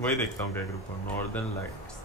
वही देखता हूँ क्या ग्रुप नॉर्दर्न लाइट्स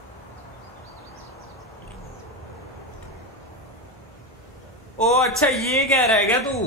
ओ अच्छा ये कह रहा है क्या तू?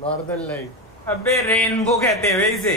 नॉर्दर्न लाइट अबे रेनबो कहते हैं वे इसे।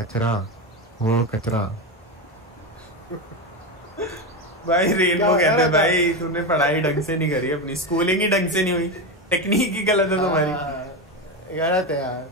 कचरा वो कचरा। भाई रेनबो कहते कह हैं भाई तूने पढ़ाई ढंग से नहीं करी अपनी स्कूलिंग ही ढंग से नहीं हुई। टेक्निक ही गलत है तुम्हारी। हाँ, गलत है यार।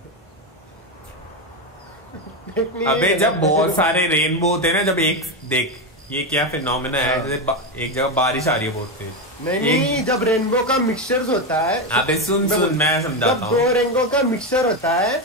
अबे जब बहुत सारे रेनबो होते हैं ना जब एक देख ये क्या फिनोमेना है? हाँ। जैसे एक जगह बारिश आ रही है बहुत तेज। नहीं नहीं जब रेनबो का मिक्सचर होता है अबे सुन सुन मैं समझाता जब हूँ। दो रेनबो का मिक्सचर होता है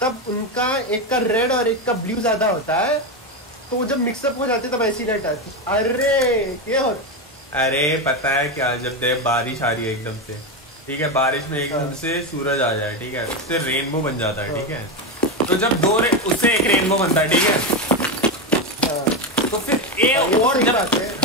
तब उनका एक का रेड और एक का ब्लू ज़्यादा होता है तो वो जब मिक्सअप हो जाते तब ऐसी लाइट आती अरे क्या हो अरे पता है क्या? जब बारिश आ रही है एकदम से। ठीक है बारिश में एकदम हाँ। से सूरज आ जाए ठीक है? उससे रेनबो बन जाता है ठीक है? तो जब दो रे, उससे एक रेनबो बनता है ठीक है? हाँ, तो फिर हाँ, एक तो और जब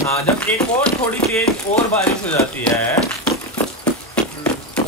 हाँ। जब एक और थोड़ी तेज और बारिश हो जाती है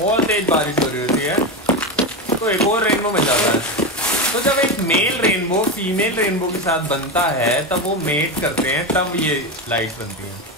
और तेज बारिश हो रही होती है तो एक और रेनबो बन जाता है। तो जब एक मेल रेनबो फीमेल रेनबो के साथ बनता है तब वो मेट करते हैं तब ये लाइट बनती है।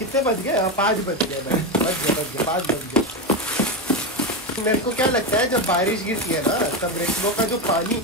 कितने बज गए? हाँ, पाँच बज गए भाई। बज गए बज गए पाँच बज गए। मेरे को क्या लगता है जब बारिश गिरती है ना तब रेनबो का जो पानी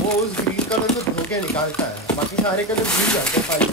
वो उस ग्रीन कलर को धो के निकालता है। बाकी सारे कलर भूल जाते हैं पानी।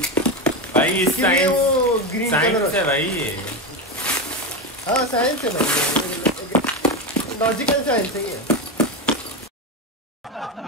भाई इस साइंस वो ग्रीन कलर है भाई ये। है हाँ साइंस है भाई। लॉजिकल साइंस है ये।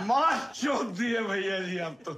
मार चोक दिए भैया जी आप तो।